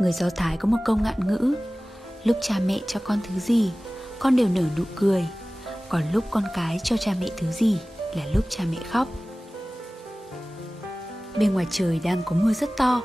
Người Do Thái có một câu ngạn ngữ, Lúc cha mẹ cho con thứ gì, Con đều nở nụ cười, Còn lúc con cái cho cha mẹ thứ gì Là lúc cha mẹ khóc. Bên ngoài trời đang có mưa rất to.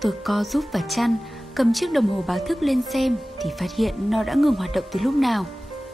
Tôi co giúp và chăn, Cầm chiếc đồng hồ báo thức lên xem Thì phát hiện nó đã ngừng hoạt động từ lúc nào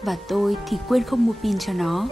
Và tôi thì quên không mua pin cho nó.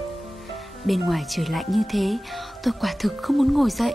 Bên ngoài trời lạnh như thế, Tôi quả thực không muốn ngồi dậy,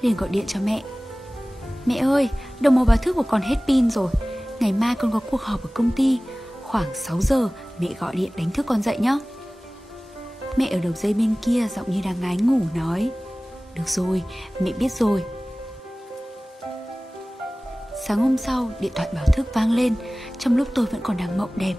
liền gọi điện cho mẹ. Mẹ ơi, đồng hồ báo thức của con hết pin rồi. Ngày mai con có cuộc họp ở công ty. Khoảng 6 giờ mẹ gọi điện đánh thức con dậy nhé Mẹ ở đầu dây bên kia giọng như đang ngái ngủ nói. Được rồi, mẹ biết rồi. Sáng hôm sau, điện thoại báo thức vang lên. Trong lúc tôi vẫn còn đang mộng đẹp.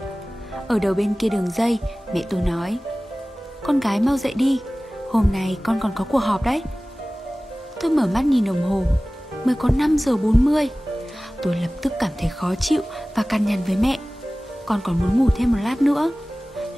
Ở đầu bên kia đường dây, mẹ tôi nói. Con gái mau dậy đi. Hôm nay con còn có cuộc họp đấy. Tôi mở mắt nhìn đồng hồ. Mới có 5 giờ 40 Tôi lập tức cảm thấy khó chịu Và căn nhằn với mẹ. Con còn muốn ngủ thêm một lát nữa.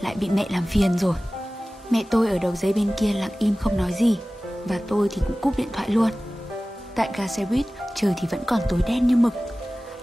Lại bị mẹ làm phiền rồi. Mẹ tôi ở đầu dây bên kia lặng im không nói gì. Và tôi thì cũng cúp điện thoại luôn. Tại ga xe buýt, Trời thì vẫn còn tối đen như mực.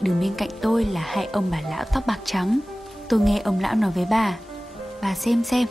Đường bên cạnh tôi là hai ông bà lão tóc bạc trắng. Tôi nghe ông lão nói với bà Bà xem xem,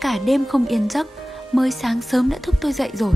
Cả đêm không yên giấc, Mới sáng sớm đã thúc tôi dậy rồi.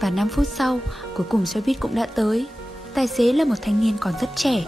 Và 5 phút sau Cuối cùng xe buýt cũng đã tới. Tài xế là một thanh niên còn rất trẻ.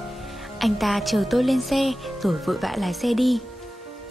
Anh ta chờ tôi lên xe Rồi vội vã lái xe đi.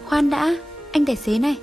Khoan đã, anh tài xế này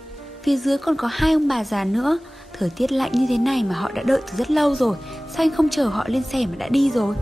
Phía dưới còn có hai ông bà già nữa. Thời tiết lạnh như thế này mà họ đã đợi từ rất lâu rồi Sao anh không chờ họ lên xe mà đã đi rồi?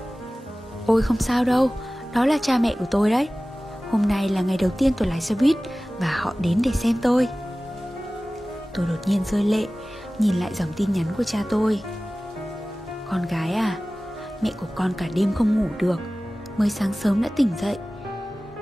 Ôi không sao đâu Đó là cha mẹ của tôi đấy. Hôm nay là ngày đầu tiên tôi lái xe buýt Và họ đến để xem tôi. Tôi đột nhiên rơi lệ Nhìn lại dòng tin nhắn của cha tôi. Con gái à Mẹ của con cả đêm không ngủ được Mới sáng sớm đã tỉnh dậy.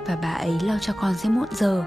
Và bà ấy lo cho con sẽ muộn giờ.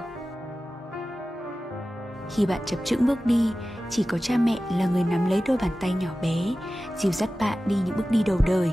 Khi bạn chập chững bước đi Chỉ có cha mẹ là người nắm lấy đôi bàn tay nhỏ bé Dìu dắt bạn đi những bước đi đầu đời.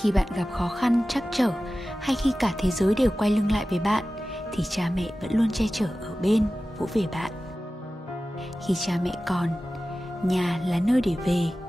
Khi bạn gặp khó khăn, trắc trở Hay khi cả thế giới đều quay lưng lại với bạn Thì cha mẹ vẫn luôn che chở ở bên, vỗ về bạn. Khi cha mẹ còn Nhà là nơi để về.